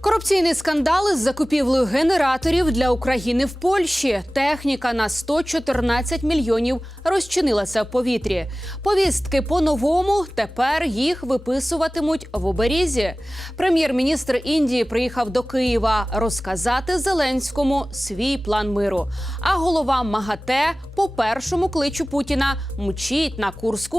Корупційний скандал із закупівлею генераторів для України в Польщі. Техніка на 114 мільйонів розчинилася в повітрі. Повістки по-новому тепер їх виписуватимуть в оберізі. Прем'єр-міністр Індії приїхав до Києва розказати Зеленському свій план миру. А голова МАГАТЕ по першому кличу Путіна мчить на Курську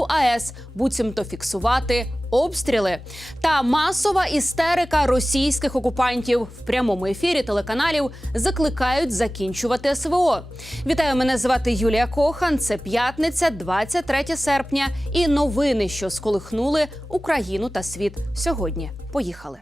АЕС, буцімто фіксувати обстріли та масова істерика російських окупантів в прямому ефірі телеканалів закликають закінчувати СВО. Вітаю, мене звати Юлія Кохан. Це п'ятниця, 23 серпня, і новини, що сколихнули Україну та світ сьогодні. Поїхали.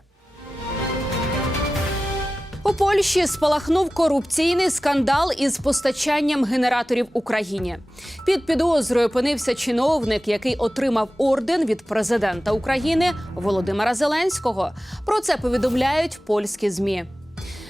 У Польщі спалахнув корупційний скандал із постачанням генераторів Україні. Під підозрою опинився чиновник, який отримав орден від президента України Володимира Зеленського. Про це повідомляють польські змі.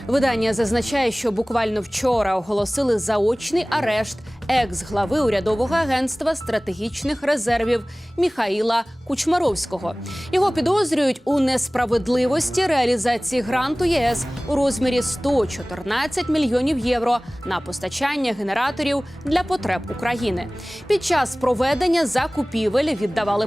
Видання зазначає, що буквально вчора оголосили заочний арешт екс-глави урядового агентства стратегічних резервів Міхаїла Кучмаровського. Його підозрюють у несправедливості реалізації гранту ЄС у розмірі 114 мільйонів євро на постачання генераторів для потреб України. Під час проведення закупівель віддавали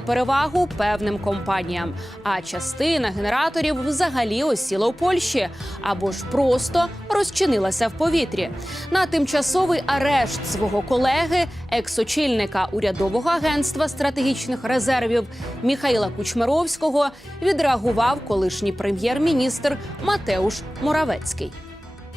перевагу певним компаніям. А частина генераторів взагалі осіла у Польщі або ж просто розчинилася в повітрі. На тимчасовий арешт свого колеги, екс-очільника урядового агентства стратегічних резервів Міхаїла Кучмаровського, відреагував колишній прем'єр-міністр Матеуш Моравецький.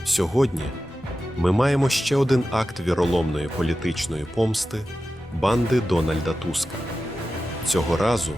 Сьогодні ми маємо ще один акт віроломної політичної помсти банди Дональда Туска. Цього разу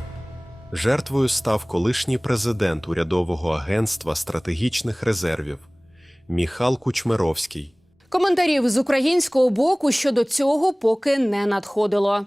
жертвою став колишній президент урядового агентства стратегічних резервів Міхал Кучмеровський. Коментарів з українського боку щодо цього поки не надходило.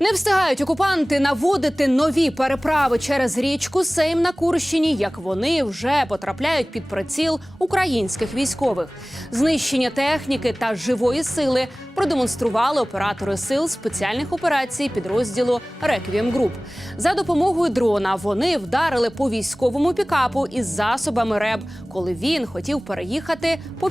Не встигають окупанти наводити нові переправи через річку Сейм на Курщині, як вони вже потрапляють під приціл українських військових. Знищення техніки та живої сили продемонстрували оператори сил спеціальних операцій підрозділу Реквієм Груп. За допомогою дрона вони вдарили по військовому пікапу із засобами РЕБ, коли він хотів переїхати по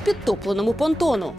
підтопленому понтону.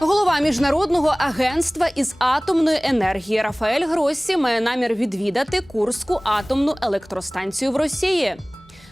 Голова міжнародного агентства із атомної енергії Рафаель Гроссі має намір відвідати Курську атомну електростанцію в Росії.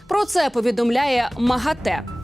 Про це повідомляє МАГАТЕ.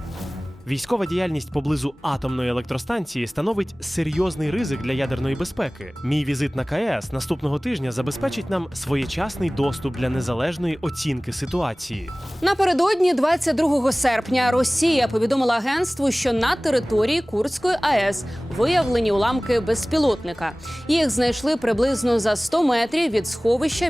Військова діяльність поблизу атомної електростанції становить серйозний ризик для ядерної безпеки. Мій візит на КАЕС наступного тижня забезпечить нам своєчасний доступ для незалежної оцінки ситуації. Напередодні 22 серпня Росія повідомила агентству, що на території Курської АЕС виявлені уламки безпілотника. Їх знайшли приблизно за 100 метрів від сховища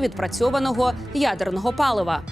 відпрацьованого ядерного палива.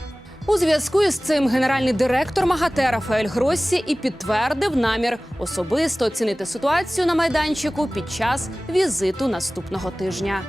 У зв'язку із цим генеральний директор МАГАТЕ Рафаель Гроссі і підтвердив намір особисто оцінити ситуацію на майданчику під час візиту наступного тижня.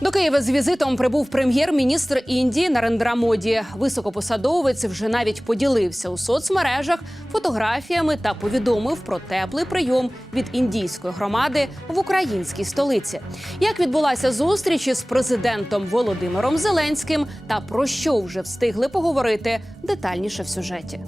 До Києва з візитом прибув прем'єр-міністр Індії Нарендра Моді. Високопосадовець вже навіть поділився у соцмережах фотографіями та повідомив про теплий прийом від індійської громади в українській столиці. Як відбулася зустріч із президентом Володимиром Зеленським та про що вже встигли поговорити детальніше в сюжеті.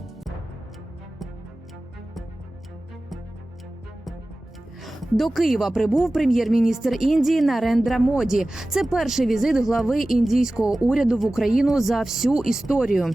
До Києва прибув прем'єр-міністр Індії Нарендра Моді. Це перший візит глави індійського уряду в Україну за всю історію.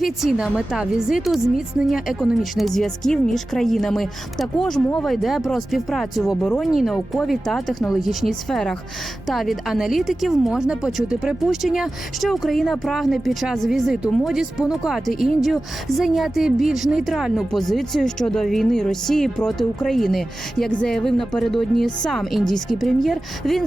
Офіційна мета візиту зміцнення економічних зв'язків між країнами. Також мова йде про співпрацю в оборонній, науковій та технологічній сферах. Та від аналітиків можна почути припущення, що Україна прагне під час візиту моді спонукати Індію зайняти більш нейтральну позицію щодо війни Росії проти України. Як заявив напередодні сам індійський прем'єр, він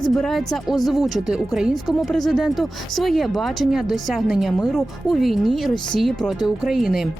збирається озвучити українському президенту своє бачення досягнення миру у війні Росії проти України.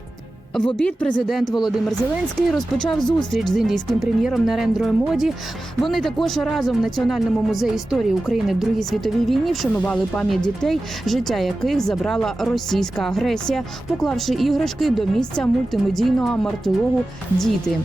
В обід президент Володимир Зеленський розпочав зустріч з індійським прем'єром Нарендрою Моді. Вони також разом в Національному музеї історії України в Другій світовій війні вшанували пам'ять дітей, життя яких забрала російська агресія, поклавши іграшки до місця мультимедійного мартилогу Діти.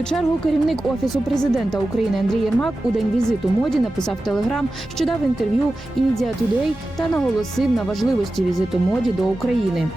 Свою чергу керівник офісу президента України Андрій Єрмак у день візиту моді написав телеграм, що дав інтерв'ю India Today та наголосив на важливості візиту моді до України.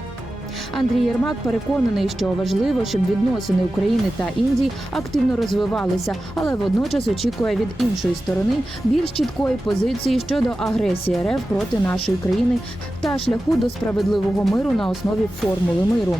Андрій Єрмак переконаний, що важливо, щоб відносини України та Індії активно розвивалися, але водночас очікує від іншої сторони більш чіткої позиції щодо агресії РФ проти нашої країни та шляху до справедливого миру на основі формули миру.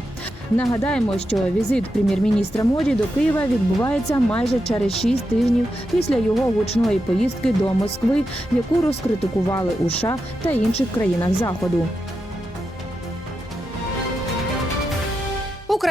Нагадаємо, що візит прем'єр-міністра Моді до Києва відбувається майже через шість тижнів після його гучної поїздки до Москви, яку розкритикували у США та інших країнах заходу.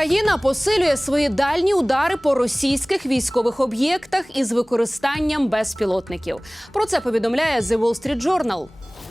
Україна посилює свої дальні удари по російських військових об'єктах із використанням безпілотників. Про це повідомляє The Wall Street Journal.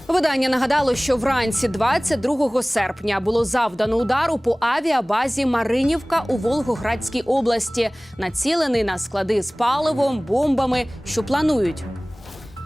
Видання нагадало, що вранці 22 серпня було завдано удару по авіабазі Маринівка у Волгоградській області, націлений на склади з паливом, бомбами, що планують.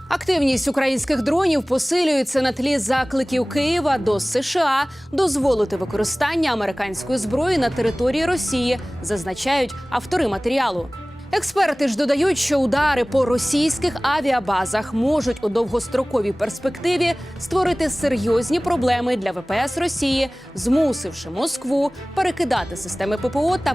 Активність українських дронів посилюється на тлі закликів Києва до США дозволити використання американської зброї на території Росії, зазначають автори матеріалу. Експерти ж додають, що удари по російських авіабазах можуть у довгостроковій перспективі створити серйозні проблеми для ВПС Росії, змусивши Москву перекидати системи ППО та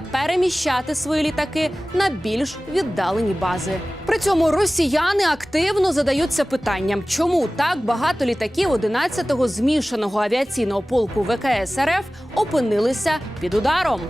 переміщати свої літаки на більш віддалені бази. При цьому росіяни активно задаються питанням, чому так багато літаків 11-го змішаного авіаційного полку ВКС РФ опинилися під ударом.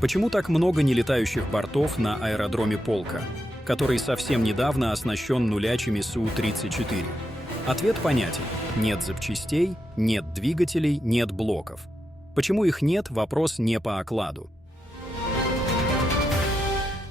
Почему так много нелетающих бортов на аэродроме полка, который совсем недавно оснащен нулячими Су-34? Ответ понятен. Нет запчастей, нет двигателей, нет блоков. Почему их нет – вопрос не по окладу.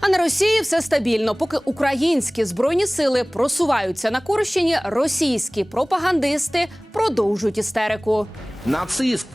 А на Росії все стабільно. Поки українські збройні сили просуваються на Курщині, російські пропагандисти продовжують істерику. Нацист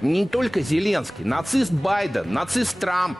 не только Зеленский, нацист Байден, нацист Трамп,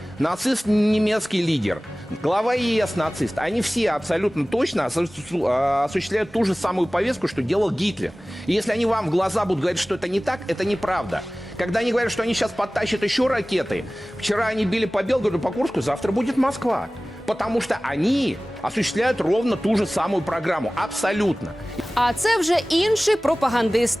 нацист немецкий лидер, глава ЕС нацист. Они все абсолютно точно а, осуществляют ту же самую повестку, что делал Гитлер. И если они вам в глаза будут говорить, что это не так, это неправда. Когда они говорят, что они сейчас подтащат еще ракеты, вчера они били по Белгороду, по Курску, завтра будет Москва. Потому что они осуществляют ровно ту же самую программу. Абсолютно. А це вже інший пропагандист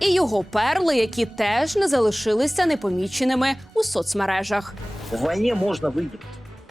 і його перли, які теж не залишилися непоміченими у соцмережах. В войне можно выиграть.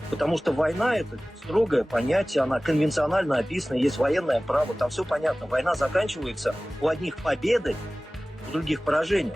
Потому что война это строгое понятие, она конвенционально описана, есть военное право, там все понятно. Война заканчивается у одних победой, у других поражением.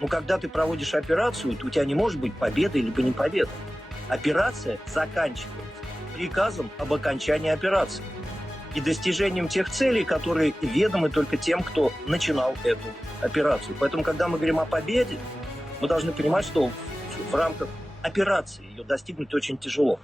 Но когда ты проводишь операцию, то у тебя не может быть победы либо не победа. Операция заканчивается приказом об окончании операции и достижением тех целей, которые ведомы только тем, кто начинал эту операцию. Поэтому, когда мы говорим о победе, мы должны понимать, что в, рамках операции ее достигнуть очень тяжело.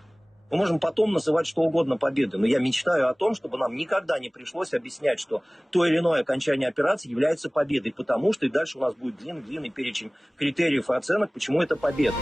Мы можем потом называть что угодно победой, но я мечтаю о том, чтобы нам никогда не пришлось объяснять, что то или иное окончание операции является победой, потому что и дальше у нас будет длинный-длинный перечень критериев и оценок, почему это победа.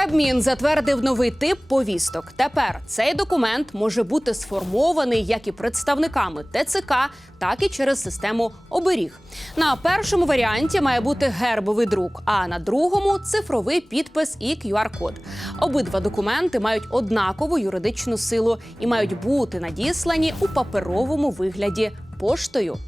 Кабмін затвердив новий тип повісток. Тепер цей документ може бути сформований як і представниками ТЦК, так і через систему оберіг. На першому варіанті має бути гербовий друк, а на другому цифровий підпис і QR-код. Обидва документи мають однакову юридичну силу і мають бути надіслані у паперовому вигляді поштою.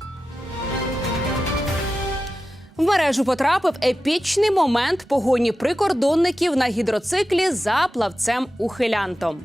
В мережу потрапив епічний момент погоні прикордонників на гідроциклі за плавцем ухилянтом.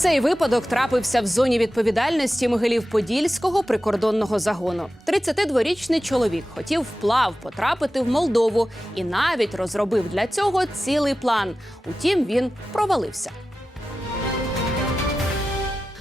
Цей випадок трапився в зоні відповідальності Могилів-Подільського прикордонного загону. 32-річний чоловік хотів вплав потрапити в Молдову і навіть розробив для цього цілий план. Утім, він провалився.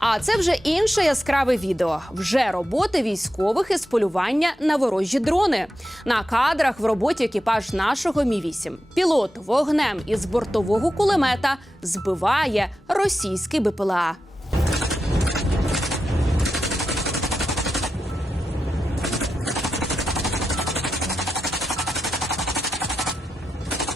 А це вже інше яскраве відео. Вже роботи військових із полювання на ворожі дрони. На кадрах в роботі екіпаж нашого Мі 8 Пілот вогнем із бортового кулемета збиває російський БПЛА.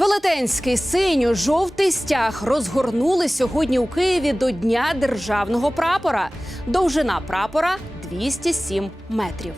Велетенський синьо-жовтий стяг розгорнули сьогодні у Києві до Дня державного прапора. Довжина прапора 207 метрів.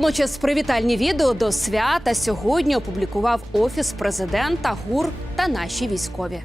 Водночас привітальні відео до свята сьогодні опублікував офіс президента ГУР та наші військові.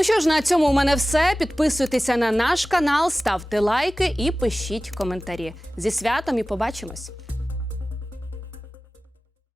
Ну що ж, на цьому у мене все. Підписуйтеся на наш канал, ставте лайки і пишіть коментарі. Зі святом і побачимось.